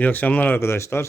İyi akşamlar arkadaşlar.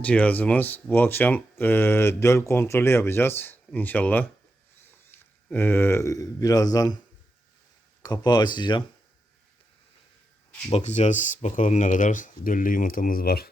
Cihazımız bu akşam e, döl kontrolü yapacağız inşallah. E, birazdan kapağı açacağım. Bakacağız bakalım ne kadar döllü yumurtamız var.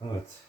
Evet.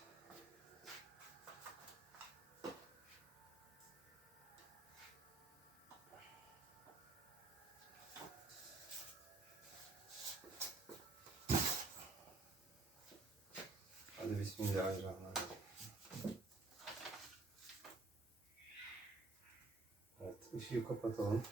Işığı kapatalım.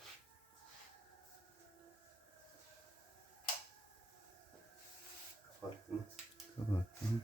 Kapattım. Kapattım.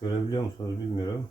Görebiliyor musunuz bilmiyorum.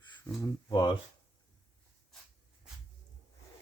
Şu an Var.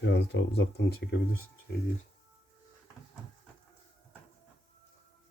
Biraz daha uzaktan çekebilirsin. Şey değil.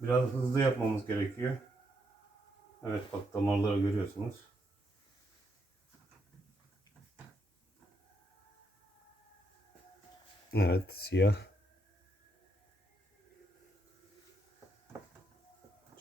Biraz hızlı yapmamız gerekiyor. Evet bak damarları görüyorsunuz. Evet siyah.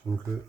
Çünkü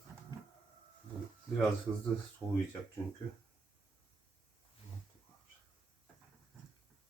biraz hızlı soğuyacak çünkü.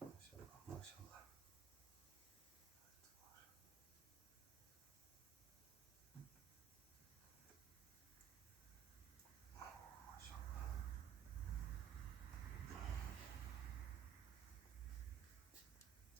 Maşallah maşallah.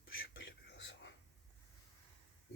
Bu şüpheli biraz ama.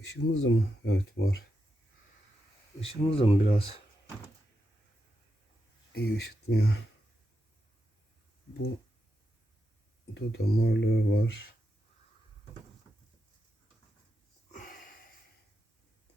Işığımız da mı? Evet var. Işığımız da mı biraz? İyi ışıtmıyor. Bu da damarları var.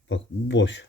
Bak bu boş.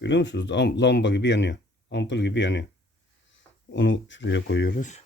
Görüyor musunuz? Am- Lamba gibi yanıyor. Ampul gibi yanıyor. Onu şuraya koyuyoruz.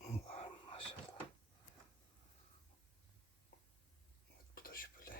Allah'ım maşallah. Evet, bu da şüpheli.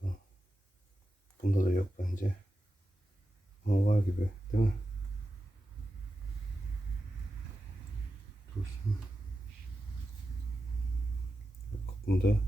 Hı. Bunda da yok bence. Ama var gibi değil mi? Dursun. Yok bunda.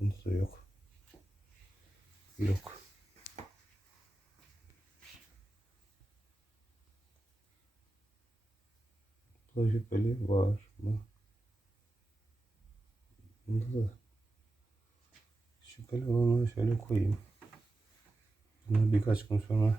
Bunda da yok. Yok. Bu da şüpheli var mı? Bunda da şüpheli olanları şöyle koyayım. Bunu birkaç gün sonra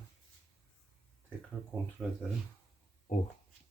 tekrar kontrol ederim. Oh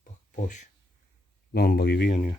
bak boş. Lamba gibi yanıyor.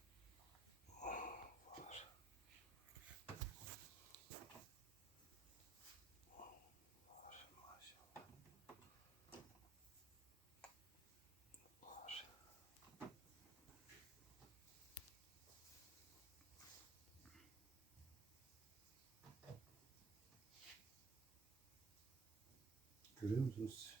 Görüyor musunuz?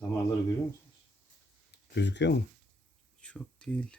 Damarları görüyor musunuz? Gözüküyor mu? çok değil.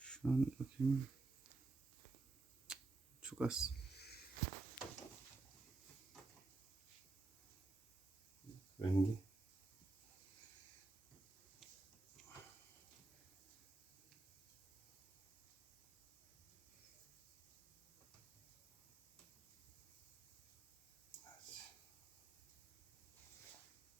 Şu an bakayım. Çok az. Rengi.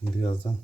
Zaten birazdan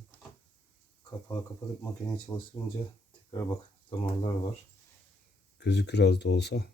kapağı kapatıp makineyi çalıştırınca tekrar bak damarlar var. Gözükür az da olsa.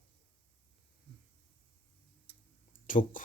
Çok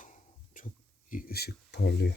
çok iyi ışık parlıyor.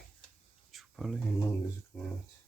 Çok parlıyor. Ondan gözükmüyor evet.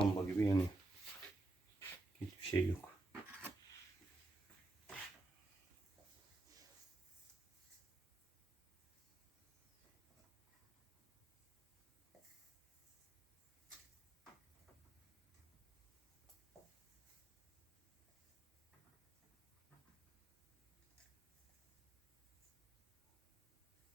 Lamba gibi yanıyor. Hiçbir şey yok.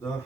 Burada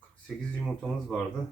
48 yumurtamız vardı.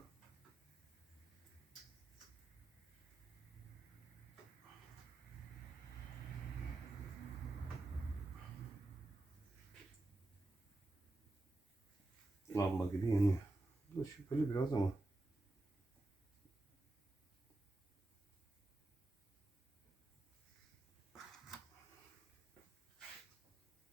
Lamba gibi yanıyor. Bu da şüpheli biraz ama.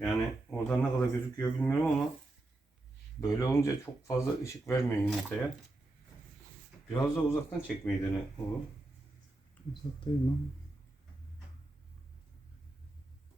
Yani oradan ne kadar gözüküyor bilmiyorum ama böyle olunca çok fazla ışık vermiyor yumurtaya. Biraz da uzaktan çekmeyi dene oğlum. Uzaktayım ama.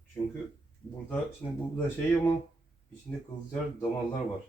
Çünkü burada şimdi bu da şey ama içinde kılcal damarlar var.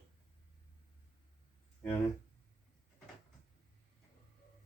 Yani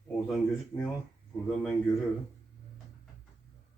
oradan gözükmüyor ama buradan ben görüyorum.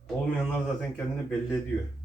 Olmayanlar zaten kendini belli ediyor.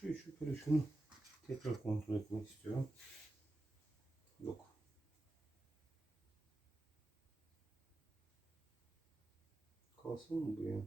Şu şu şunu tekrar kontrol etmek istiyorum. Yok. Kalsın mı bu ya?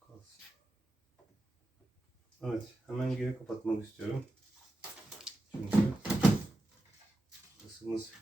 Kalsın. Evet, hemen geri kapatmak istiyorum. Çünkü ısımız,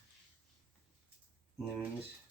nemimiz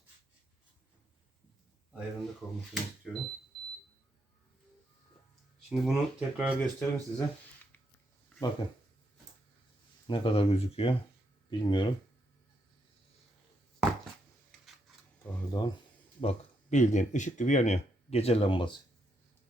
ayarında kalmasını istiyorum. Şimdi bunu tekrar göstereyim size. Bakın. Ne kadar gözüküyor bilmiyorum. Pardon. Bak bildiğin ışık gibi yanıyor. Gece lambası.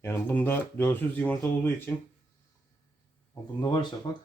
Yani bunda dölsüz yumurta olduğu için bunda var şafak.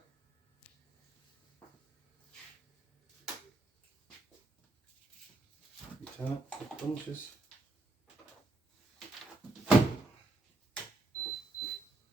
Bir tane kutlamışız.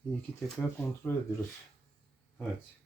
İyi ki tekrar kontrol ediyoruz. Evet.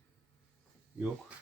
Yok.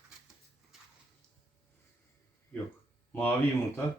Yok. Mavi yumurta.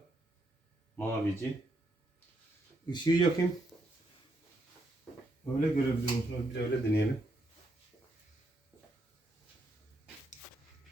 Mavici. Işığı yakayım. Öyle görebiliyor musunuz? Bir de öyle deneyelim.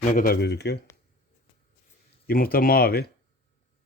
Ne kadar gözüküyor? Yumurta mavi.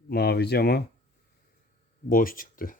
Mavici ama boş çıktı.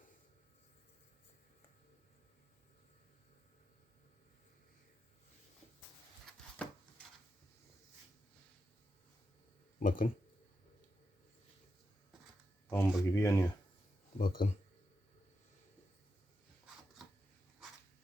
Bakın. Bomba gibi yanıyor. Bakın.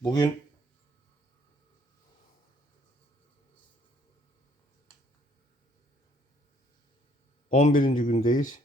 Bugün on birinci gündeyiz.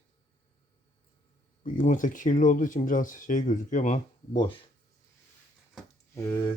Bu yumurta kirli olduğu için biraz şey gözüküyor ama boş. Ee,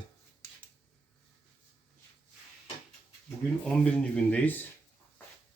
bugün 11. gündeyiz.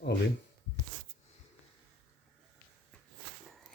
Alayım.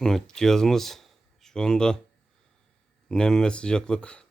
Evet cihazımız şu anda nem ve sıcaklık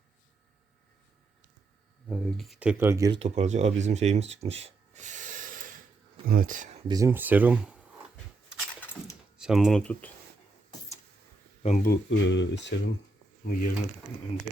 Ee, tekrar geri toparlayacak. Aa, bizim şeyimiz çıkmış. Evet bizim serum sen bunu tut. Ben bu e, serumu yerine önce.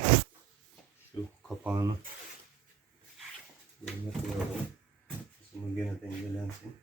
Şu kapağını yerine koyalım. Isımı gene dengelensin.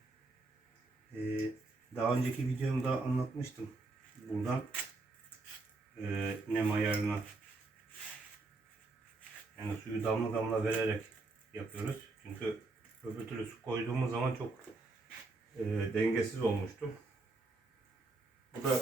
Ee, daha önceki videomda anlatmıştım. Buradan e, nem ayarına yani suyu damla damla vererek yapıyoruz. Çünkü öbür türlü su koyduğumuz zaman çok e, dengesiz olmuştu. Bu da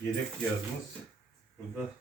yedek cihazımız. Burada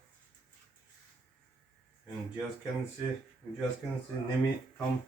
yani cihaz kendisi cihaz kendisi nemi tam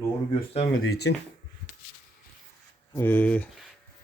doğru göstermediği için e,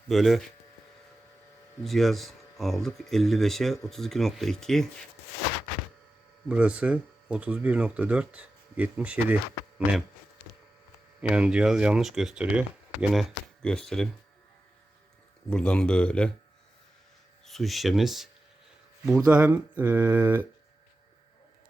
böyle cihaz aldık. 55'e 32.2 burası 31.4 77 nem. Yani cihaz yanlış gösteriyor. Gene göstereyim buradan böyle. Su şişemiz. Burada hem e,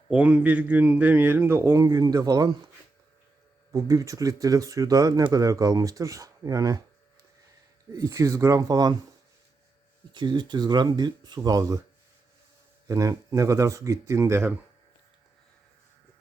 11 gün demeyelim de 10 günde falan bu 1,5 litrelik suyu da ne kadar kalmıştır? Yani 200 gram falan 200-300 gram bir su kaldı. Yani ne kadar su gittiğini de hem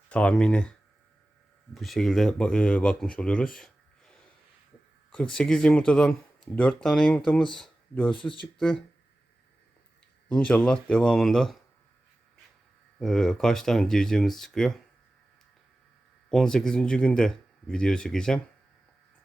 tahmini bu şekilde e, bakmış oluyoruz. 48 yumurtadan 4 tane yumurtamız dölsüz çıktı. İnşallah devamında e, kaç tane civcivimiz çıkıyor. 18. günde video çekeceğim.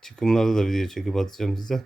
Çıkımlarda da video çekip atacağım size.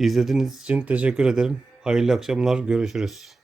İzlediğiniz için teşekkür ederim. Hayırlı akşamlar. Görüşürüz.